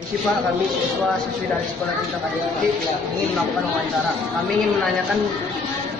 Misi Pak, kami siswa siswi dari sekolah tingkat adik-adik ya, ingin melakukan wawancara. Kami ingin menanyakan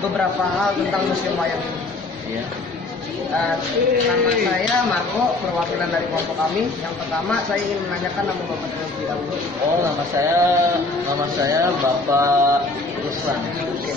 beberapa hal tentang museum wayang ini. Iya. Uh, nama saya Marco, perwakilan dari kelompok kami. Yang pertama, saya ingin menanyakan nama Bapak terlebih dahulu. Oh, nama saya nama saya Bapak Ruslan.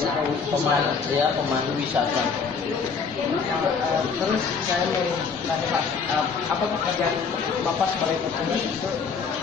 Pemandu ya, pemandu wisata. Terus saya mau tanya Pak, uh, apa pekerjaan Bapak sebagai petugas itu?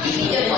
Eh,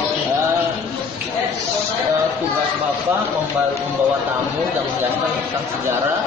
eh, tugas Bapak membawa, membawa tamu dan menjelaskan tentang sejarah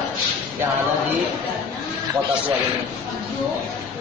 yang ada di kota tua ini.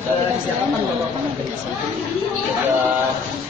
Dari sejak kapan Bapak sudah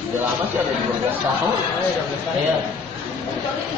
sudah lama sih ada 12 tahun. Iya.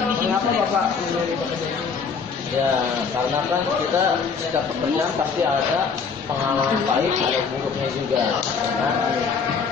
Mengapa Bapak memilih bekerja di sini? Ya, karena kan kita setiap pekerjaan pasti ada pengalaman baik, ada buruknya juga. Nah,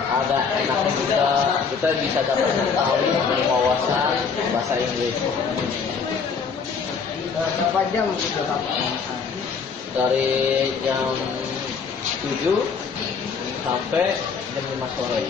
ada enaknya juga, kita bisa dapat mengetahui wawasan bahasa Inggris. Berapa jam? Dari jam 7 sampai jam 5 sore.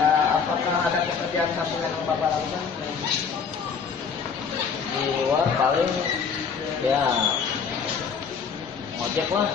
Uh, apakah ada pekerjaan sampingan yang Bapak lakukan? Di luar paling ya ngojek lah.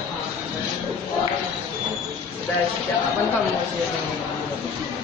Sudah sejak kapan Pak museum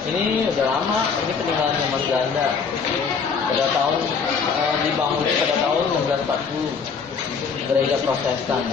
ini? Udah lama, ini peninggalan zaman Belanda. Pada tahun eh, dibangun pada tahun 1940 gereja Protestan.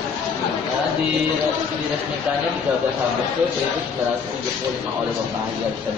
Ya, di diresmikannya 13 Agustus 1975 oleh Bapak Haji Arifin.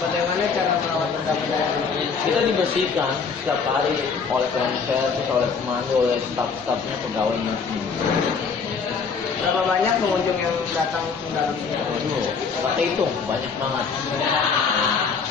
Bagaimana cara merawat benda-benda? Kita dibersihkan setiap hari oleh pengser, terus oleh pemandu, oleh staf-stafnya, pegawainya. Berapa banyak pengunjung yang datang sini? Waduh, pakai hitung banyak banget.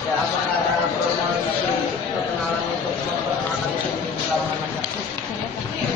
Ya, apakah ada promosi perkenalan untuk memperkenalkan museum ini di kalangan masyarakat?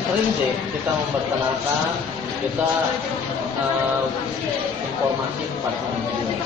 Sering sih kita memperkenalkan, kita eh, informasi kepada pengunjung.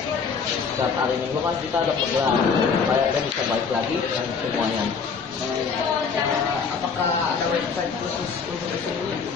Setiap hari minggu kan kita ada program supaya dia bisa balik lagi dan semuanya. Eh, apakah ada website khusus untuk ini?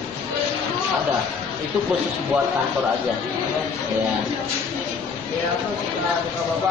Ada, itu khusus buat kantor aja. Ya, ya apa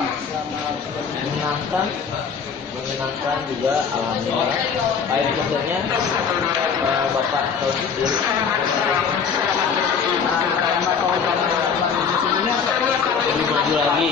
menyenangkan juga alhamdulillah baik bapak tahu sendiri lebih maju lagi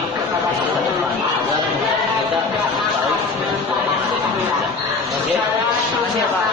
agar kita oke